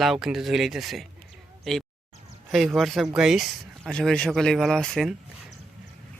লাউ কিন্তু ঝুলাইতেছে এই এই হোয়াটসঅ্যাপ গাইস আশা করি সকলেই ভালো আছেন।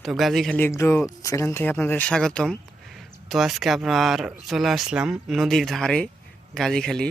তো গাজীখালি এগ্রো চ্যানেল থেকে আপনাদের স্বাগতম। তো আজকে আপনার চলে আসলাম নদীর ধারে গাজীখালি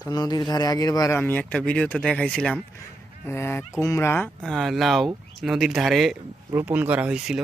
তো নদীর ধারে আগের বার আমি একটা ভিডিওতে দেখাইছিলাম কুমড়া লাউ নদীর ধারে রোপণ করা হয়েছিল।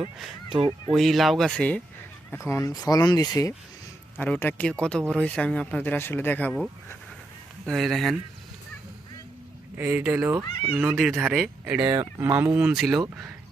তো ওই লাউ গাছে এখন ফলন দিছে। আর ওটা কি কত বড় হয়েছে আমি আপনাদের আসলে দেখাবো। এই দেখেন। এইটা হলো নদীর ধারে, এটা মামু বুন ছিল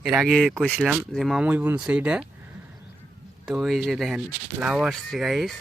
এর আগে কইছিলাম যে মামুই বুনছে এইটা। তো এই যে দেখেন, লাউ আসছে গাইস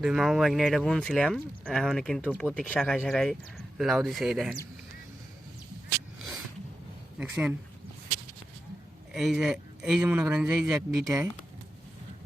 দুই মামু একদিন এটা বুনছিলাম, এখন কিন্তু প্রতীক শাখায় শাখায় লাউ দিছে, এই দেখেন। দেখছেন? এই যে এই যে মনে করেন যে এই যে এক গিটায়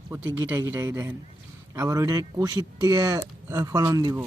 প্রতি গিটায় গিটায় দেখেন। আবার ওইটার কুশির থেকে ফলন দিব।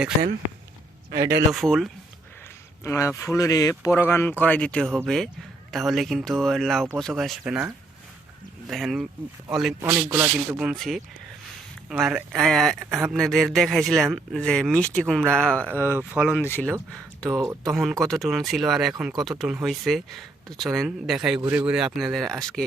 দেখছেন, এটা হলো ফুল। ফুলের পরাগান করাই দিতে হবে, তাহলে কিন্তু লাউ পচক আসবে না। দেখেন, অনেক, অনেকগুলা কিন্তু বুনছি। আর আপনাদের দেখাইছিলাম যে মিষ্টি কুমড়া ফলন দিছিল। তো তখন কত টন ছিল আর এখন কত টন হয়েছে তো চলেন, দেখাই ঘুরে ঘুরে আপনাদের আজকে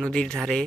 নদীর ধারে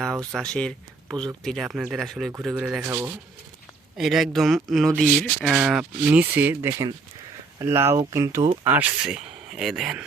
লাউ চাষের প্রযুক্তিটা আপনাদের আসলে ঘুরে ঘুরে দেখাবো। এটা একদম নদীর নিচে দেখেন। লাউ কিন্তু আসছে। এই দেখেন,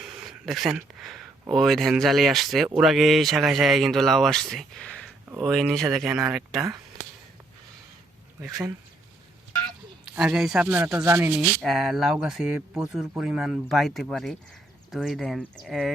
দেখছেন? ওই ধ্যান জালে আসছে। ওর আগে শাখায় শাখায় কিন্তু লাউ আসছে। ওই নিচে দেখেন আর একটা দেখছেন? আর গাইস, আপনারা তো জানেনই লাউ গাছে প্রচুর পরিমাণ বাইতে পারে। তো এই দেন,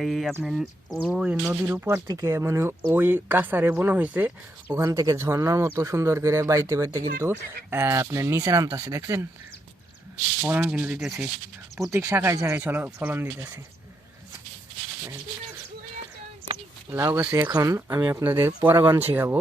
এই আপনি ওই নদীর উপর থেকে মানে ওই কাছারে বোনা হয়েছে ওখান থেকে ঝর্ণার মতো সুন্দর করে বাইতে বাইতে কিন্তু আপনার নিচে নামতেছে, দেখছেন? ফলন কিন্তু দিতেছে। প্রত্যেক শাখায় শাখায় চলো, ফলন দিতেছে। লাউ গাছে এখন আমি আপনাদের পরাগন শেখাবো।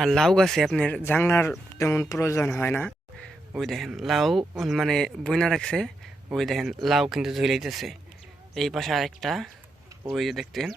আর লাউ গাছে আপনার জাংলার তেমন প্রয়োজন হয় না। ওই দেখেন, লাউ মানে বইনা রাখছে ওই দেখেন, লাউ কিন্তু ঝুলাইতেছে। এই পাশে আরেকটা, ওই যে দেখতেন।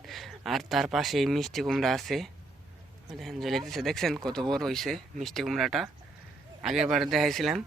আর তার পাশে এই মিষ্টি কুমড়া আছে। ওই দেখেন, ঝুলাইতেছে। দেখছেন কত বড় হয়েছে মিষ্টি কুমড়াটা? আগের বার দেখাইছিলাম,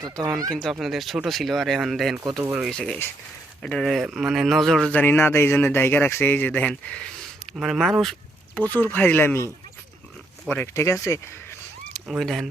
তো তখন কিন্তু আপনাদের ছোট ছিল, আর এখন দেখেন কত বড় হয়েছে গাইস এটার মানে নজর জানি না দেয় জন্য দায়গা রাখছে। এই যে দেখেন মানে মানুষ প্রচুর ফাইলামি করে, ঠিক আছে? ওই দেখেন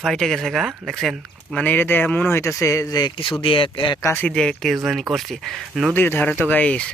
ফাইটে গেছে গা, দেখছেন? মানে এটা দিয়ে মনে হইতেছে যে কিছু দিয়ে কাশি দিয়ে কেউ জানি করছে। নদীর ধারে তো গাইস,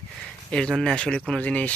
এর জন্য আসলে কোনো জিনিস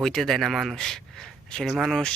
হইতে দেয় না মানুষ। আসলে মানুষ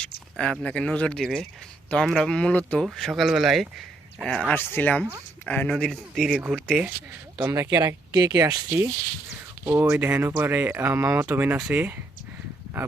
আপনাকে নজর দিবে। তো আমরা মূলত সকালবেলায় আসছিলাম নদীর তীরে ঘুরতে। তো আমরা কেরা কে কে আসছি? ওই দেখেন উপরে মামাতো বোন আছে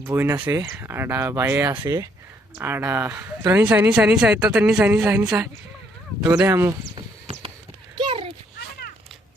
বোন আছে, আর ভাইয়ে আছে। আহ, তোরা নিচাই নিচাই নিচাই তাতে নিচাই নিচাই নিচাই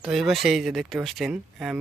তো এবার সেই যে দেখতে পাচ্ছেন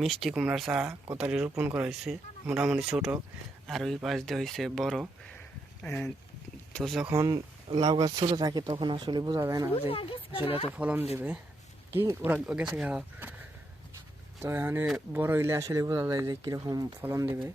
মিষ্টি কুমড়ার চারা কোথায় রোপণ করা হয়েছে মোটামুটি ছোট আর ওই পাশ দিয়ে হয়েছে বড়। তো যখন লাউ গাছ ছোট থাকে তখন আসলে বোঝা যায় না যে আসলে এত ফলন দিবে। কি? ওরা গেছে গা। তো এখানে বড় হইলে আসলে বোঝা যায় যে কীরকম ফলন দিবে।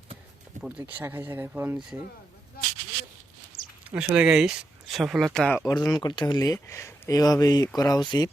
প্রত্যেক শাখায় শাখায় ফলন দিছে। আসলে গাইস সফলতা অর্জন করতে হলে এইভাবেই করা উচিত।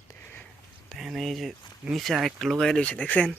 এই যে নিচে আরেকটা লোকাই রয়েছে দেখছেন?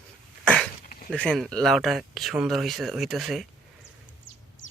দেখছেন লাউটা কি সুন্দর হইতেছে।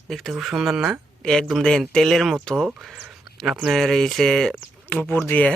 দেখতে খুব সুন্দর না? একদম দেখেন তেলের মতো আপনার এই যে উপর দিয়ে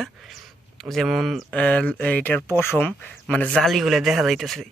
যেমন আহ, এইটার পশম মানে জালিগুলো দেখা যাইতেছে।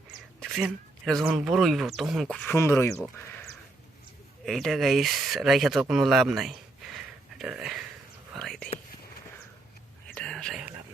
দেখছেন? এটা যখন বড় হইব তখন খুব সুন্দর হইব। এইটা গাইস রাইখা তো কোনো লাভ নাই। এটা ফলাই দিই এটা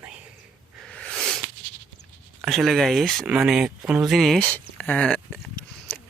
নাই আসলে গাইস মানে কোনো জিনিস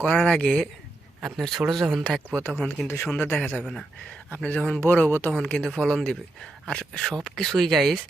করার আগে আপনার ছোট যখন থাকব তখন কিন্তু সুন্দর দেখা যাবে না। আপনি যখন বড় হব তখন কিন্তু ফলন দিবে। আর সব কিছুই গাইস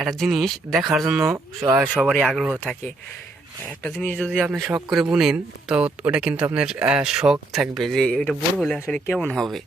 একটা জিনিস দেখার জন্য সবারই আগ্রহ থাকে। একটা জিনিস যদি আপনি শখ করে বুনেন, তো ওটা কিন্তু আপনার শখ থাকবে যে ওইটা বড় হলে আসলে কেমন হবে?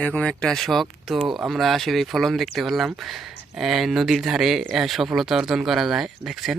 এরকম একটা শখ, তো আমরা আসলে ফলন দেখতে পেলাম। নদীর ধারে সফলতা অর্জন করা যায়, দেখছেন?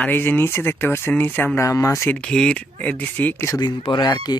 আর এই যে নিচে দেখতে পাচ্ছেন, নিচে আমরা মাছের ঘির দিছি। কিছুদিন পরে আর কি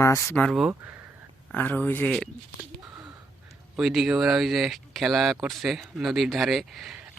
মাছ মারবো। আর ওই যে, ওইদিকে ওরা ওই যে খেলা করছে নদীর ধারে।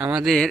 আমাদের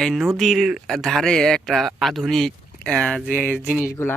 এই নদীর ধারে একটা আধুনিক যে জিনিসগুলা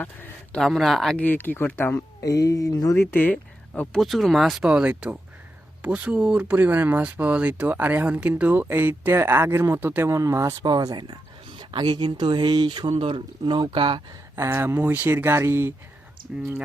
তো আমরা আগে কি করতাম? এই নদীতে প্রচুর মাছ পাওয়া যেত প্রচুর পরিমাণে মাছ পাওয়া যেত আর এখন কিন্তু এই আগের মতো তেমন মাছ পাওয়া যায় না। আগে কিন্তু এই সুন্দর নৌকা মহিষের গাড়ি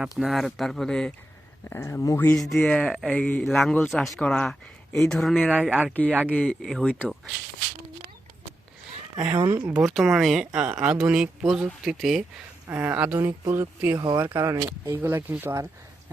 আপনার তারপরে মহিষ দিয়ে এই লাঙ্গল চাষ করা, এই ধরনের আর কি আগে হইতো। এখন বর্তমানে আধুনিক প্রযুক্তিতে আধুনিক প্রযুক্তি হওয়ার কারণে এইগুলা কিন্তু আর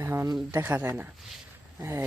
এখন দেখা যায় না।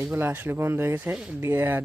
এইগুলো আসলে বন্ধ হয়ে গেছে।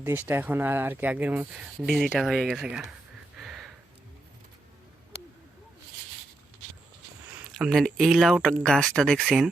দেশটা এখন আর আর কি আগের ডিজিটাল হয়ে গেছে গা। আপনার এই লাউটা গাছটা দেখছেন?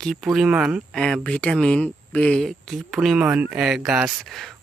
কি পরিমাণ ভিটামিন পেয়ে কি পরিমাণ গাছ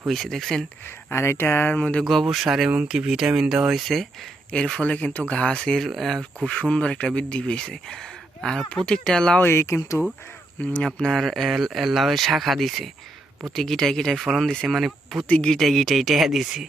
হয়েছে দেখছেন? আর এটার মধ্যে গোবর সার এবং কি ভিটামিন দেওয়া হয়েছে এর ফলে কিন্তু ঘাসের খুব সুন্দর একটা বৃদ্ধি পেয়েছে। আর প্রত্যেকটা লাউয়ে কিন্তু আপনার লাউয়ের শাখা দিছে। প্রতি গিটায় গিটায় ফলন দিছে মানে প্রতি গিটায় গিটায় টেহা দিছে।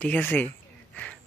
ঠিক আছে?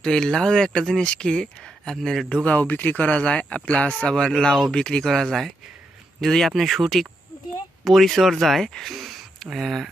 তো এই লাউ একটা জিনিস কি, আপনার ডুগাও বিক্রি করা যায়, প্লাস আবার লাউ বিক্রি করা যায়। যদি আপনি সঠিক পরিচর্যায় আহ,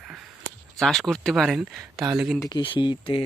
চাষ করতে পারেন তাহলে কিন্তু কি শীতে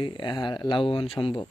লাভবান সম্ভব?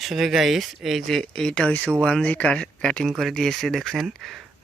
আসলে গাইস এই যে এইটা হচ্ছে ওয়ান জি কাটিং করে দিয়েছে দেখছেন?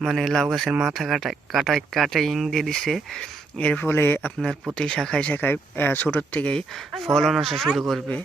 মানে লাউ গাছের মাথা কাটা কাটাই কাটাইং দিয়ে দিছে। এর ফলে আপনার প্রতি শাখায় শাখায় ছোটোর থেকেই ফলন আসা শুরু করবে।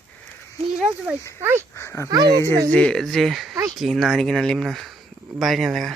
আপনার এই যে যে যে কি না কিনা লিম না বাইরে লাগা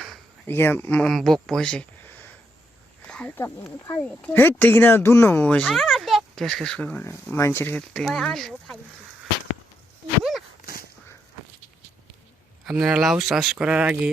ইয়া বক পয়সে না পয়সে দে করে মানে মানুষের ক্ষেত্রে আপনারা লাউ চাষ করার আগে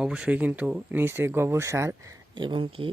অবশ্যই কিন্তু নিচে গোবর সার এবং কি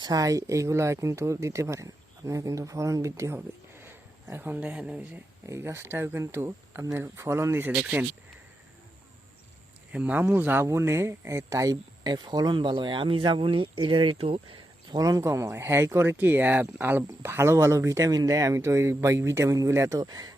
ছাই এইগুলা কিন্তু দিতে পারেন আপনার কিন্তু ফলন বৃদ্ধি হবে এখন দেখেন ওই যে এই গাছটাও কিন্তু আপনার ফলন দিছে দেখছেন মামু যাবনে তাই ফলন ভালো হয়। আমি যাবনি, এটার একটু ফলন কম হয়। হ্যাঁ করে কি ভালো ভালো ভিটামিন দেয়। আমি তো এই ভিটামিনগুলো এত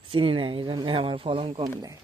চিনি না এই জন্য আমার ফলন কম দেয়।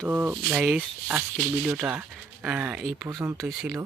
তো গাইস আজকের ভিডিওটা এই পর্যন্তই ছিল।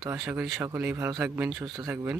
তো আশা করি সকলেই ভালো থাকবেন, সুস্থ থাকবেন,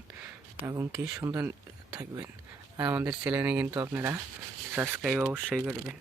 এবং কি সুন্দর থাকবেন। আর আমাদের চ্যানেলে কিন্তু আপনারা সাবস্ক্রাইব অবশ্যই করবেন।